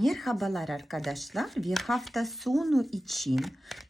Merhabalar arkadaşlar ve hafta sonu için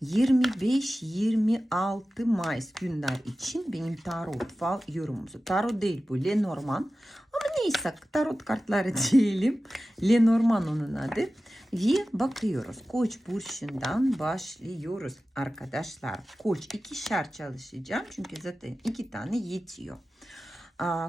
25-26 Mayıs günler için benim tarot fal yorumumuzu. Tarot değil bu Lenormand ama neyse tarot kartları diyelim. Lenormand onun adı. Ve bakıyoruz Koç burçundan başlıyoruz arkadaşlar. Koç ikişer çalışacağım çünkü zaten iki tane yetiyor.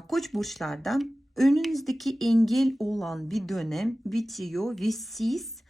Koç burçlardan önünüzdeki engel olan bir dönem bitiyor ve siz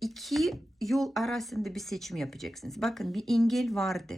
iki yol arasında bir seçim yapacaksınız. Bakın bir engel vardı.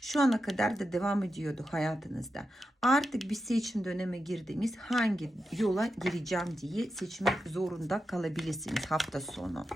Şu ana kadar da devam ediyordu hayatınızda. Artık bir seçim döneme girdiniz. Hangi yola gireceğim diye seçmek zorunda kalabilirsiniz hafta sonu.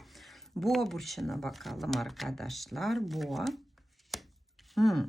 Boğa burçuna bakalım arkadaşlar. Boğa. Hmm.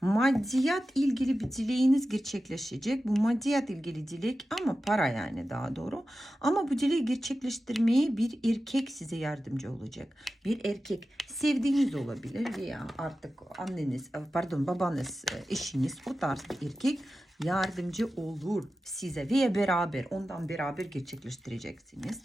Maddiyat ilgili bir dileğiniz gerçekleşecek. Bu maddiyat ilgili dilek ama para yani daha doğru. Ama bu dileği gerçekleştirmeye bir erkek size yardımcı olacak. Bir erkek sevdiğiniz olabilir veya artık anneniz pardon babanız eşiniz o tarz bir erkek yardımcı olur size veya beraber ondan beraber gerçekleştireceksiniz.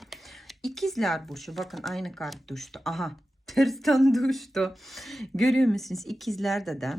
İkizler burcu bakın aynı kart düştü. Aha tersten düştü. Görüyor musunuz? İkizlerde de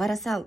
parasal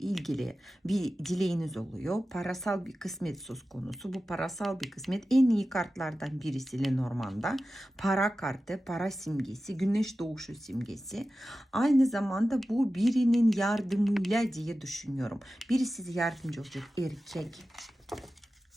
ilgili bir dileğiniz oluyor. Parasal bir kısmet söz konusu. Bu parasal bir kısmet en iyi kartlardan birisi Lenormand'da. Para kartı, para simgesi, güneş doğuşu simgesi. Aynı zamanda bu birinin yardımıyla diye düşünüyorum. Biri size yardımcı olacak erkek.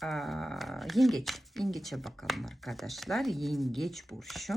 Aa, yengeç. Yengeçe bakalım arkadaşlar. Yengeç burcu.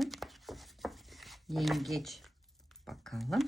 Yengeç bakalım.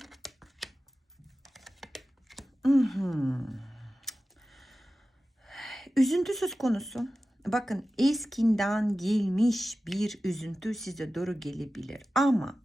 Üzüntü söz konusu. Bakın eskinden gelmiş bir üzüntü size doğru gelebilir. Ama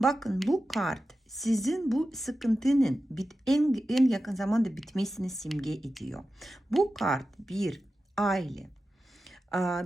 bakın bu kart sizin bu sıkıntının bit, en, en yakın zamanda bitmesini simge ediyor. Bu kart bir aile,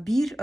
bir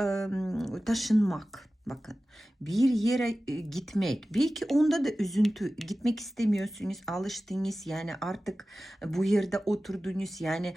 taşınmak, Bakın bir yere e, gitmek. Belki onda da üzüntü gitmek istemiyorsunuz alıştınız. Yani artık bu yerde oturdunuz. Yani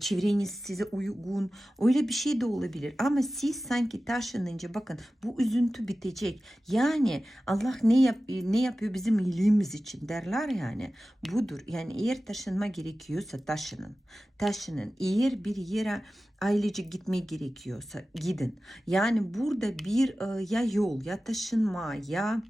çevreniz size uygun. Öyle bir şey de olabilir. Ama siz sanki taşınınca bakın bu üzüntü bitecek. Yani Allah ne yap ne yapıyor bizim iyiliğimiz için derler yani. Budur. Yani eğer taşınma gerekiyorsa taşının. Taşının. Eğer bir yere ailece gitmek gerekiyorsa gidin. Yani burada bir e, ya yol ya taşınma ya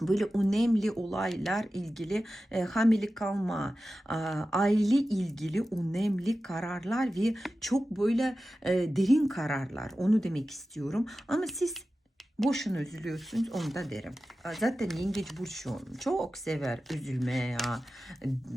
böyle önemli olaylar ilgili e, hamile kalma, e, aile ilgili önemli kararlar ve çok böyle e, derin kararlar onu demek istiyorum. Ama siz boşuna üzülüyorsunuz onu da derim. Zaten yengeç burcu çok sever üzülmeye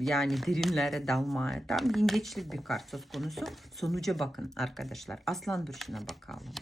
yani derinlere dalmaya. Tam yengeçlik bir kart söz konusu. Sonuca bakın arkadaşlar. Aslan burcuna bakalım.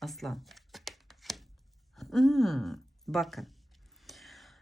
Aslan. Hmm, bakın.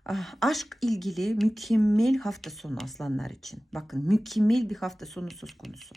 Ah, aşk ilgili mükemmel hafta sonu aslanlar için. Bakın mükemmel bir hafta sonu söz konusu.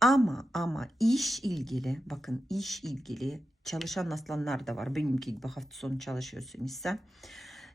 Ama ama iş ilgili bakın iş ilgili çalışan aslanlar da var. Benimki gibi hafta sonu çalışıyorsunuzsa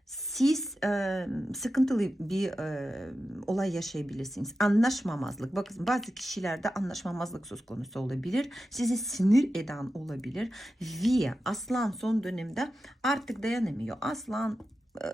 siz e, sıkıntılı bir e, olay yaşayabilirsiniz. Anlaşmamazlık. Bakın bazı kişilerde anlaşmamazlık söz konusu olabilir. Sizi sinir eden olabilir. Ve aslan son dönemde artık dayanamıyor. Aslan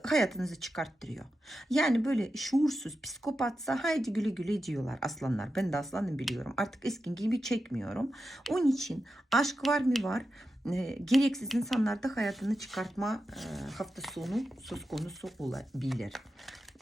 hayatınızı çıkarttırıyor. Yani böyle şuursuz, psikopatsa haydi güle güle diyorlar aslanlar. Ben de aslanım biliyorum. Artık eski gibi çekmiyorum. Onun için aşk var mı var e, gereksiz insanlarda hayatını çıkartma e, hafta sonu söz konusu olabilir.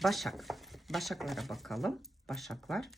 Başak. Başaklara bakalım. Başaklar.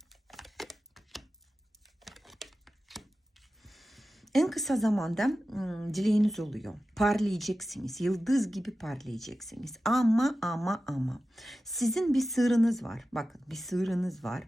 En kısa zamanda ım, dileğiniz oluyor. Parlayacaksınız. Yıldız gibi parlayacaksınız. Ama ama ama. Sizin bir sırrınız var. Bakın bir sırrınız var.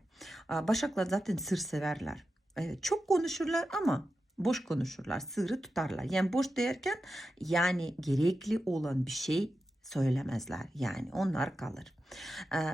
Başaklar zaten sır severler. Evet, çok konuşurlar ama boş konuşurlar, sırrı tutarlar. Yani boş derken yani gerekli olan bir şey söylemezler. Yani onlar kalır.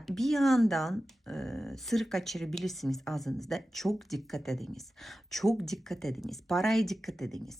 Bir yandan sır kaçırabilirsiniz ağzınızda. Çok dikkat ediniz. Çok dikkat ediniz. Paraya dikkat ediniz.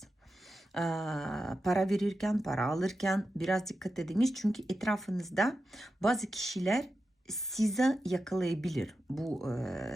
Para verirken, para alırken biraz dikkat ediniz. Çünkü etrafınızda bazı kişiler size yakalayabilir. Bu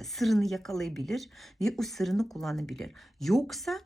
sırrını yakalayabilir ve o sırrını kullanabilir. Yoksa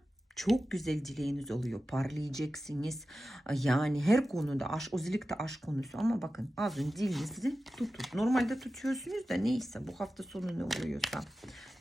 çok güzel dileğiniz oluyor. Parlayacaksınız. Yani her konuda aşk, özellikle aşk konusu ama bakın az önce dilinizi tutun. Normalde tutuyorsunuz da neyse bu hafta sonu ne oluyorsa.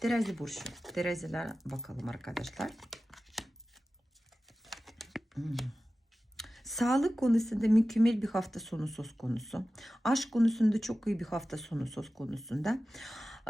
Terazi burcu. Teraziler bakalım arkadaşlar. Hmm. Sağlık konusunda mükemmel bir hafta sonu söz konusu. Aşk konusunda çok iyi bir hafta sonu söz konusunda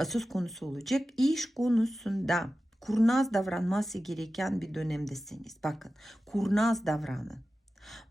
e, söz konusu olacak. İş konusunda kurnaz davranması gereken bir dönemdesiniz. Bakın kurnaz davranın.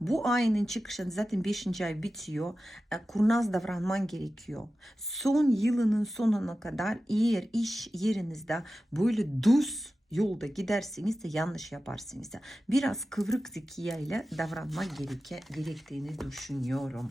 Bu ayının çıkışın zaten 5. ay bitiyor. E, Kurnaz davranman gerekiyor. Son yılının sonuna kadar eğer iş yerinizde böyle düz yolda giderseniz de yanlış yaparsınız. Biraz kıvrık zekiyayla davranmak gereke, gerektiğini düşünüyorum.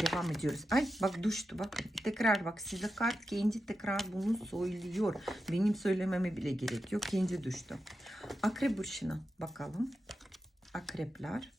Devam ediyoruz. Ay bak düştü bakın. Tekrar bak size kart kendi tekrar bunu söylüyor. Benim söylememe bile gerek yok. Kendi düştü. Akrep burçuna bakalım. Akrepler.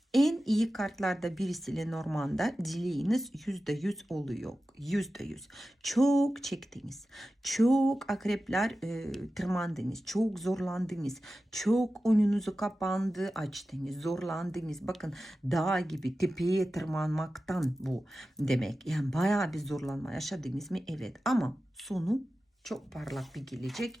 İyi kartlarda birisiyle normanda dileğiniz yüzde yüz oluyor. Yüzde yüz. Çok çektiniz. Çok akrepler e, tırmandınız. Çok zorlandınız. Çok önünüzü kapandı açtınız. Zorlandınız. Bakın dağ gibi tepeye tırmanmaktan bu demek. Yani bayağı bir zorlanma yaşadınız mı? Evet ama sonu çok parlak bir gelecek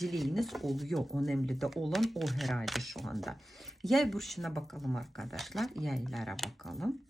dileğiniz oluyor. Önemli de olan o herhalde şu anda. Yay burçuna bakalım arkadaşlar. Yaylara bakalım.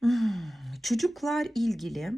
Hmm, çocuklar ilgili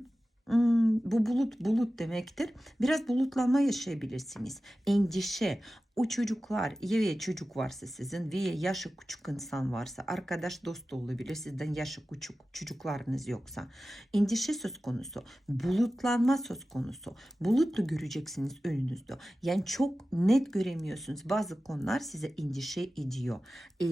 hmm, bu bulut bulut demektir. Biraz bulutlanma yaşayabilirsiniz. Endişe, o çocuklar ya çocuk varsa sizin veya yaşı küçük insan varsa arkadaş dost olabilir sizden yaşı küçük çocuklarınız yoksa. Endişe söz konusu bulutlanma söz konusu. Bulutlu göreceksiniz önünüzde. Yani çok net göremiyorsunuz. Bazı konular size endişe ediyor. Ee,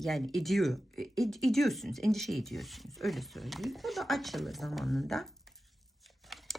yani ediyor ed- ediyorsunuz endişe ediyorsunuz. Öyle söyleyeyim. O da açılır zamanında.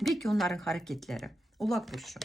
Belki onların hareketleri. Oğlak Burcu.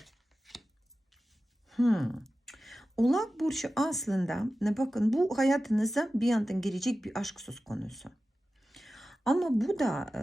Hmm. Oğlak burcu aslında bakın bu hayatınıza bir yandan girecek bir aşk söz konusu. Ama bu da e,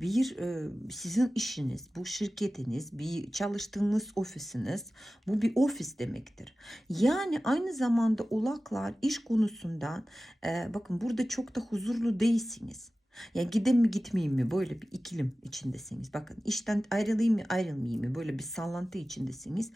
bir e, sizin işiniz, bu şirketiniz, bir çalıştığınız ofisiniz, bu bir ofis demektir. Yani aynı zamanda oğlaklar iş konusundan e, bakın burada çok da huzurlu değilsiniz. Ya gideyim mi gitmeyeyim mi böyle bir ikilim içindesiniz. Bakın işten ayrılayım mı ayrılmayayım mı böyle bir sallantı içindesiniz.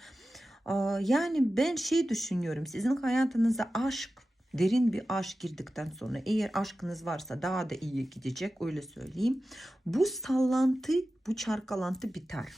Yani ben şey düşünüyorum sizin hayatınıza aşk derin bir aşk girdikten sonra eğer aşkınız varsa daha da iyi gidecek öyle söyleyeyim. Bu sallantı bu çarkalantı biter.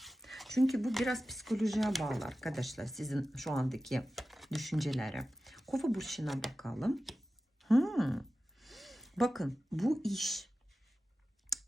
Çünkü bu biraz psikolojiye bağlı arkadaşlar sizin şu andaki düşüncelere. Kova burçuna bakalım. Hmm. Bakın bu iş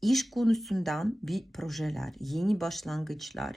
iş konusundan bir projeler, yeni başlangıçlar.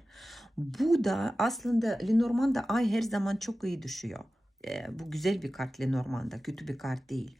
Bu da aslında Lenormand'da ay her zaman çok iyi düşüyor. Ee, bu güzel bir kart Lenormand'da, kötü bir kart değil.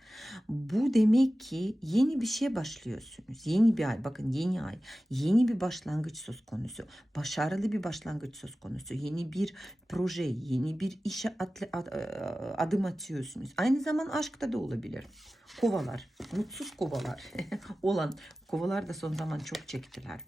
Bu demek ki yeni bir şeye başlıyorsunuz. Yeni bir ay, bakın yeni ay, yeni bir başlangıç söz konusu. Başarılı bir başlangıç söz konusu. Yeni bir proje, yeni bir işe atlı, ad- e, adım atıyorsunuz. Aynı zaman aşkta da olabilir. Kovalar, mutsuz kovalar olan kovalar da son zaman çok çektiler.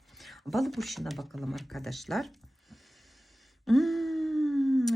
Balık burçuna bakalım arkadaşlar. Hmm,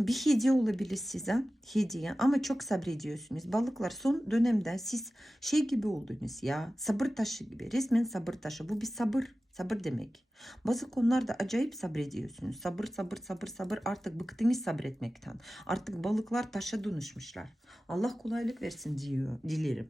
bir hediye olabilir size. Hediye ama çok sabrediyorsunuz. Balıklar son dönemde siz şey gibi oldunuz ya. Sabır taşı gibi. Resmen sabır taşı. Bu bir sabır. Sabır demek. Bazı konularda acayip sabrediyorsunuz. Sabır sabır sabır sabır artık bıktınız sabretmekten. Artık balıklar taşa dönüşmüşler. Allah kolaylık versin diyor, dilerim.